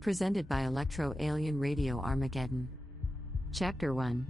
Presented by Electro Alien Radio Armageddon. Chapter 1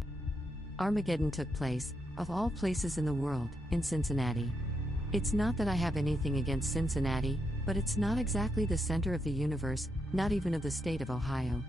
Armageddon took place, of all places in the world, in Cincinnati. It's not that I have anything against Cincinnati, but it's not exactly the center of the universe, not even of the state of Ohio.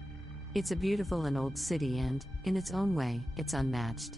It's a beautiful and old city, and, in its own way, it's unmatched.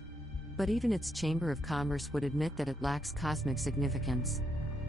But even its Chamber of Commerce would admit that it lacks cosmic significance.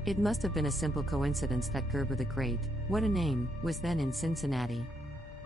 It must have been a simple coincidence that Gerber the Great, what a name, was then in Cincinnati.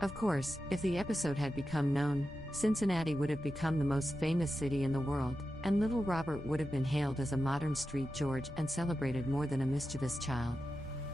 Of course, if the episode had become known, Cincinnati would have become the most famous city in the world, and little Robert would have been hailed as a modern street George and celebrated more than a mischievous child.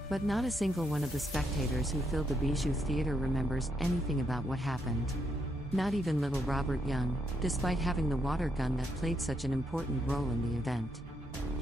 But not a single one of the spectators who filled the Bijou Theater remembers anything about what happened. Not even little Robert Young, despite having the water gun that played such an important role in the event.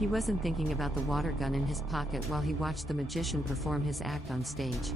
He wasn't thinking about the water gun in his pocket while he watched the magician perform his act on stage.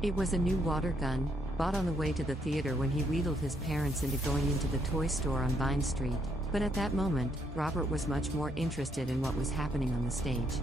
It was a new water gun, bought on the way to the theater when he wheedled his parents into going into the toy store on Vine Street, but at that moment, Robert was much more interested in what was happening on the stage.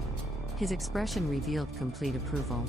His expression revealed complete approval.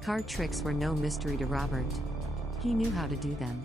Card tricks were no mystery to Robert. He knew how to do them.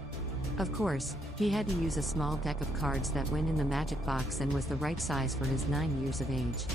Of course, he had to use a small deck of cards that went in the magic box and was the right size for his nine years of age.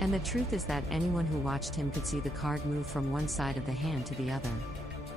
And the truth is that anyone who watched him could see the card move from one side of the hand to the other.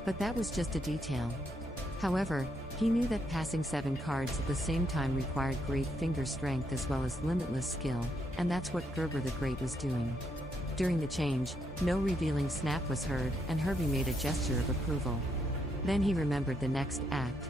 But that was just a detail. However, he knew that passing seven cards at the same time required great finger strength as well as limitless skill, and that's what Gerber the Great was doing. During the change, no revealing snap was heard, and Herbie made a gesture of approval. Then he remembered the next act.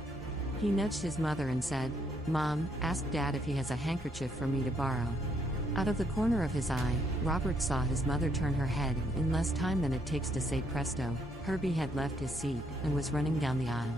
He nudged his mother and said, Mom, ask Dad if he has a handkerchief for me to borrow. Out of the corner of his eye, Robert saw his mother turn her head. In less time than it takes to say presto, Herbie had left his seat and was running down the aisle.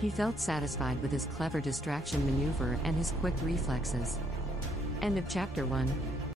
He felt satisfied with his clever distraction maneuver and his quick reflexes. End of chapter 1.